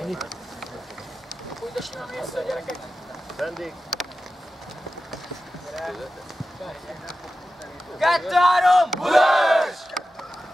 Ennyi? Fújtasd már vissza a gyereket! Vendég! Kettő, három! Bulás!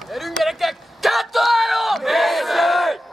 Gyerünk gyerekek! Kettő, három! Nézzük!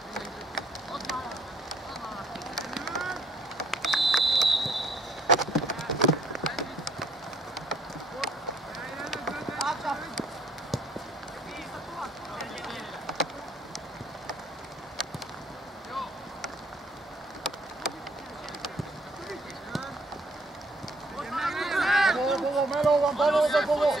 こも。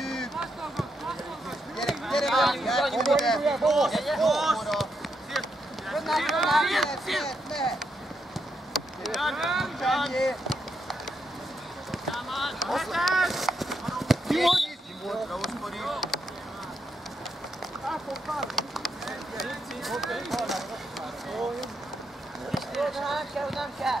kell, hogy nem kell.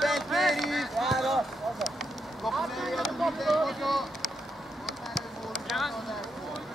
Bent kérjük, ára. Kapu elé a mindenkoga. Ott már ő volt.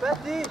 Peti!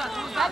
Forza,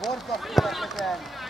forza, forza.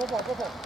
Bobo, Bobo, Bobo! Látom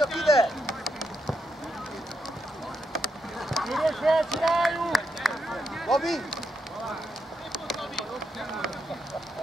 Hozzatok ide! Üresre csináljuk! Gabi!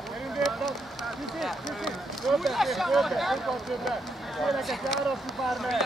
Gyerünk be, kicsit, kicsit! Jól tettél, jól tettél, sokkal többen! Féleket elrasszuk már meg!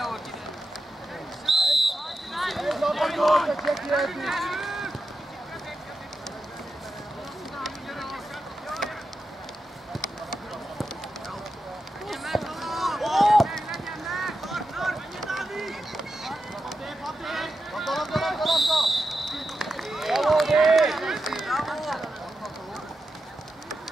Egy labda jól, hogy csak jelentünk!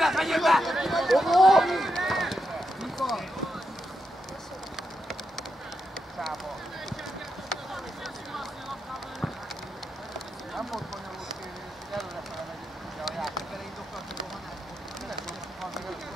be, menjél be! Dobó! Mikor? Sába. Nem volt bonyolult kérés, hogy előrefele megyünk ugye a játék. Elindoklatni rohanás volt. Tényleg van meg előtt.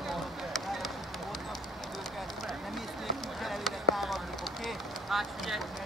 Nem észnék, hogy előre támadni, oké? Hát figyelj!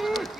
Gyerünk,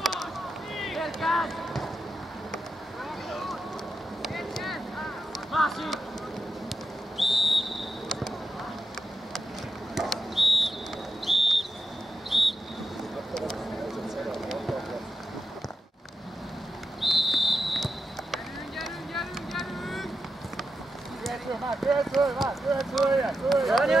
Oh, yeah. Oh, yeah.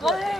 Go ahead.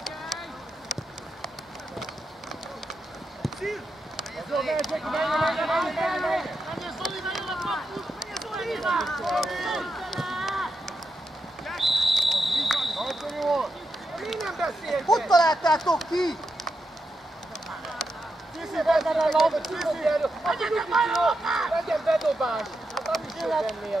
Hajrá, Küzsi! Legyetek már lopák! Legyen bedobás! Hát nem is jól ennél.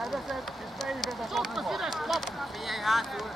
Elveszed, és beíved a kapba. Sok az üres kapu! Figyelj hátul!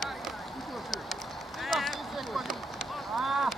Kicsit vagyunk! Ah!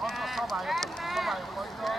Az a szabályok, a szabályok, az a...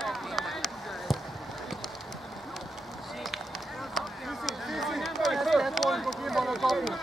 Küzsi, Küzsi! Ezt kell toljuk, mi van a kaput!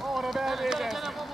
Arra belvédezd!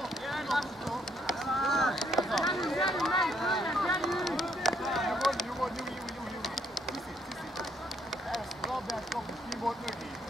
Labdás kapus, ki volt mögé?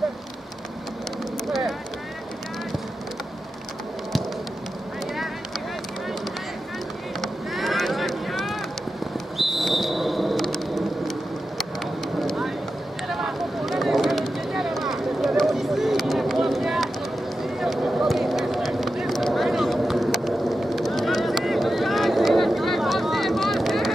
Jó, te-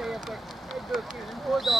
figyeljetek, egyből kérünk oldal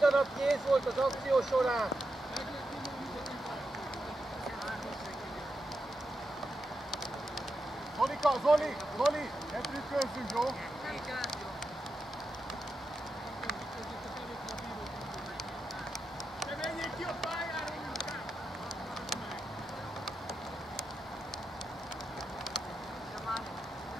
Ugyanaz kész volt az akció során. Zolika, Zoli, Zoli, ne trükközzünk, jó?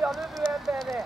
要的是外卖的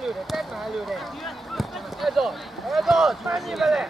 előre, tedd már előre! Ez az! Ez az! Menjél vele!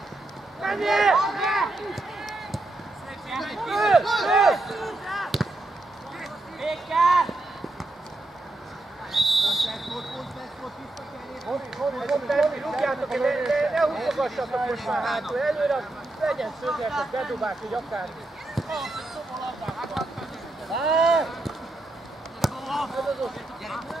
Yeah.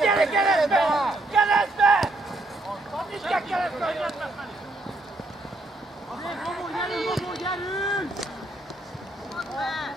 Gyere, keresztbe! Keresztbe! Addig kell keresztbe, hogy rendbe menni! Robo, gyerünk, Robo, gyerünk! Mondd be!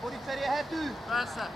Fordít cserélhető? Persze.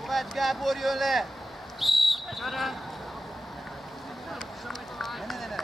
Kovács Gábor jön le! Gyere! Ne, ne, ne, ne!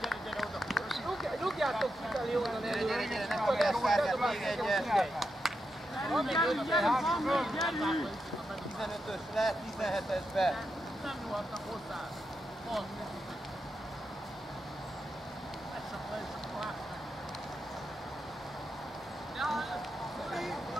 Gyere, gyere oda! Rúgjátok kifelé onnan elő! Gyere, gyere, gyere! Kell elszárgálni, még egyet. 15-ös le, 17-esbe. Nem nyúlhatnak hozzá. Pont. Megszakva és akkor hát.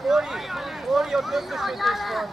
Óri, Óri, ott ötösítés van.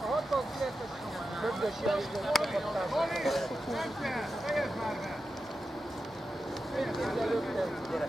A 69-es dögös jelző kapatás. Oli, nem kell, fejezd már be! Gyere.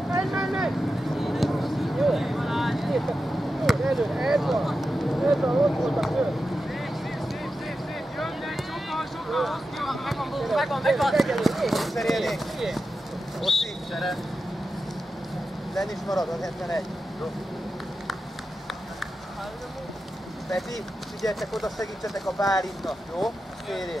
Peti, figyeljetek oda, segítsetek a Bálintnak, jó? Félé.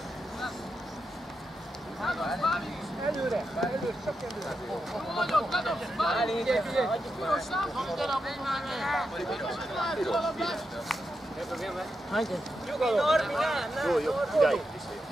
Előre, előre, csak előre! Nagyon, bedobd, Bálint. Figyelj! Piros nem fog darab Nyugalom! Normi, nem, nem, Jó, jó, idáig.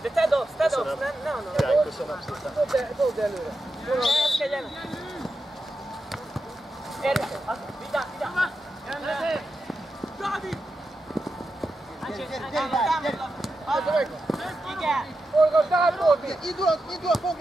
De te dobsz, te dobsz, nem, ne onnan. Király, köszönöm szépen. Dobd, el- dobd előre! Ehhez kell gyere. Gyere, az, vigyázz, vigyázz. Az meg! Igen. Forgasd át, Norbi! Indul, a- indul a fogás! Igen! Nem baj, nem baj, nem baj. Figyelj,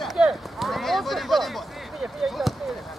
figyelj, ide a szélre!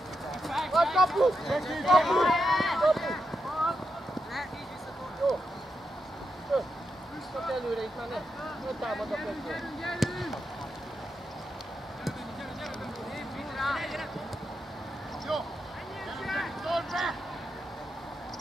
Vagy kapu! Kapu! Kapu! Jó! Jó! Csak előre itt már nem! Ne támad a kettő! Jó. Told be.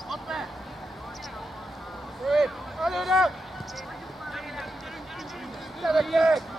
Add be. Szép! Előre! Gyerekek!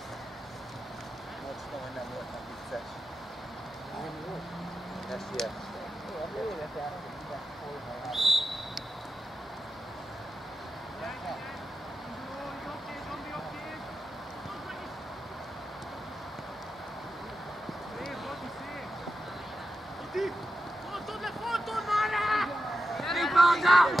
America!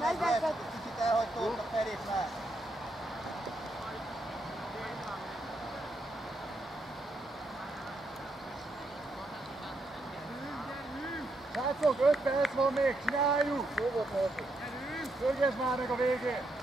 40 kicsit elhagytoltuk a felét már. Srácok, 5 perc van még, csináljuk! Jó volt, Gyerünk! Pörgesd már meg a végén!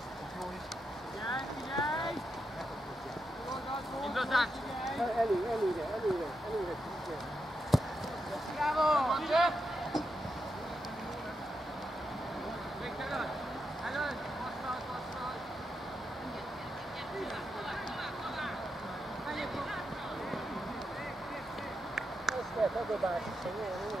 Batas.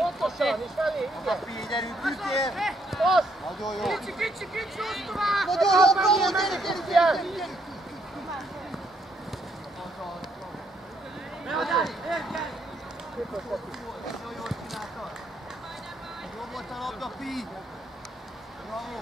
Pontosan, és felé, igen. Pi, gyerünk, küzdjél. Passz! Nagyon jó. Kicsi, kicsi, kicsi, oszd tovább! Nagyon jó, bravo, gyerünk, gyerünk, gyerünk, gyerünk. Jó volt a labda, Pi. Bravo.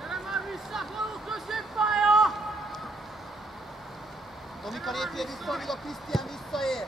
Gyere már vissza, falú középpálya! Tomika lépjél vissza, amíg a Krisztián visszaér.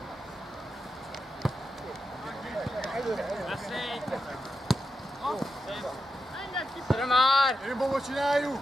Engedd ki! Gyere már! Én Bobo csináljuk!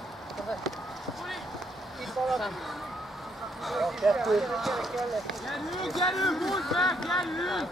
Gyerünk, gyerünk, húzd meg, gyerünk!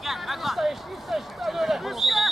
Igen, megvan! Vissza és vissza és előre! Büszke!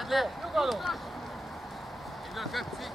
Hadi yukarı. İlhan kaçsın.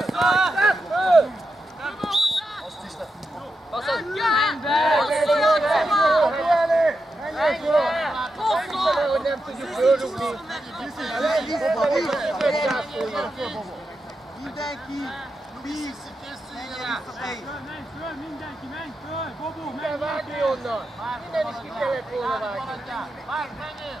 Mindenki! Pi, menjen vissza, Pi. Menj föl, mindenki, menj föl! Bobó, Ki kell menj vágni onnan. Innen is ki kellett volna vágni. Várj, menjél!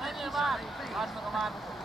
Menjél, várj! Várj meg a városot!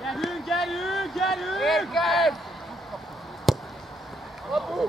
Gyerünk, gyerünk, gyerünk! Érkezd! Apu!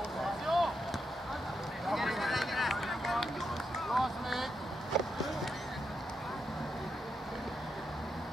Jó!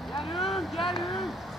Gyerünk, gyerünk!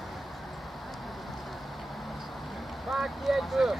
Vág ki egyből!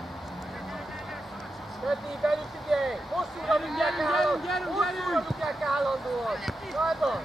Peti, belül figyelj! Hosszúra Gyerünk, rúgják gyerünk, állandóan! gyerünk, Hosszúra gyerünk! rúgják állandóan! Rajban!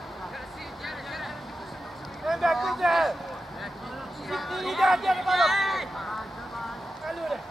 Ember, közel! Itt ide, gyere valaki! Előre!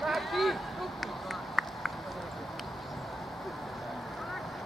Vág ki!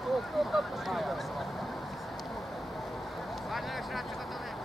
Jó, jó, kapussága!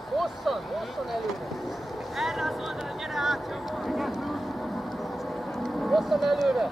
Hosszan, hosszan előre! Erre az oldalra, gyere át, jobbra! Hosszan előre!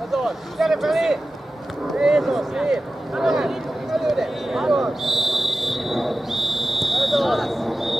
Adol, gyere felé! Jézus, szép! Előre! Előre! Adol! Adol!